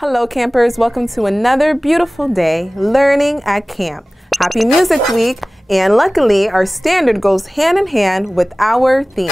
Hello campers, welcome to another beautiful day learning at camp. Happy Music Week and luckily our standard goes hand in hand with our theme.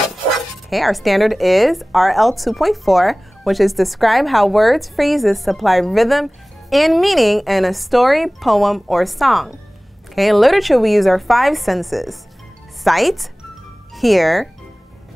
Okay, our standard is RL 2.4 which is describe how words, phrases supply rhythm and meaning in a story, poem, or song. Okay, in literature we use our five senses. Sight, hear,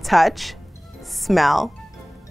touch, smell,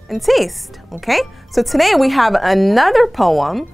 and taste, okay? So today we have another poem.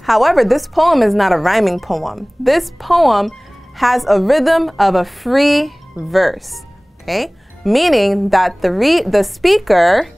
However, this poem is not a rhyming poem. This poem has a rhythm of a free verse, okay? Meaning that the, the speaker,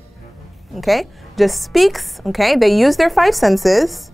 okay, just speaks, okay? They use their five senses,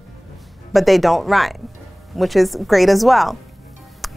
but they don't rhyme, which is great as well.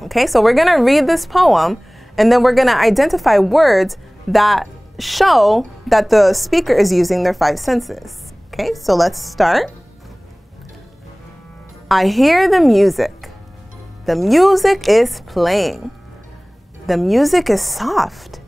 Okay, so we're gonna read this poem and then we're gonna identify words that show that the speaker is using their five senses. Okay, so let's start. I hear the music. The music is playing. The music is soft.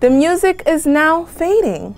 The music is now fading.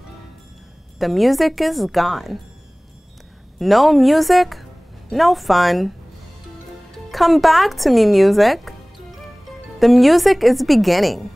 The music is gone. No music, no fun. Come back to me, music. The music is beginning.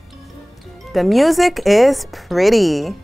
The music is pretty.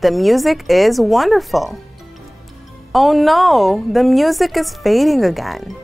The music is wonderful. Oh no, the music is fading again.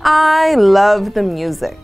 I love the music.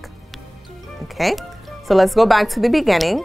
Okay, so let's go back to the beginning.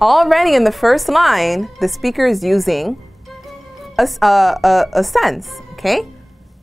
Already in the first line, the speaker is using a, a, a, a sense, okay?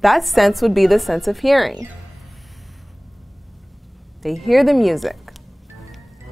That sense would be the sense of hearing. They hear the music.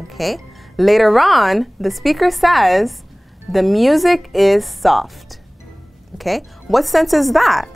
Okay. Later on, the speaker says, the music is soft. Okay. What sense is that?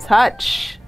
Touch.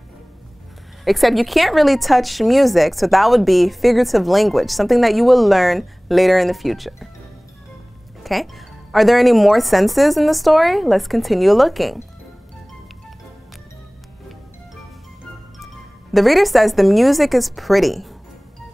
Except you can't really touch music, so that would be figurative language, something that you will learn later in the future. Okay. Are there any more senses in the story? Let's continue looking. The reader says the music is pretty.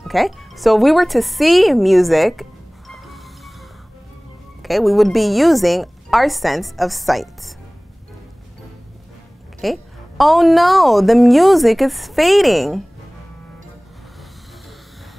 Okay, so if we were to see music, okay, we would be using our sense of sight. Okay, oh no, the music is fading.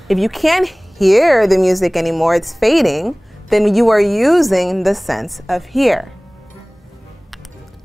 If you can't hear the music anymore, it's fading, then you are using the sense of hear.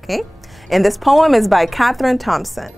Okay, and this poem is by Catherine Thompson.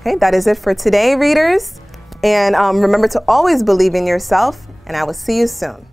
Okay, that is it for today, readers. And um, remember to always believe in yourself, and I will see you soon.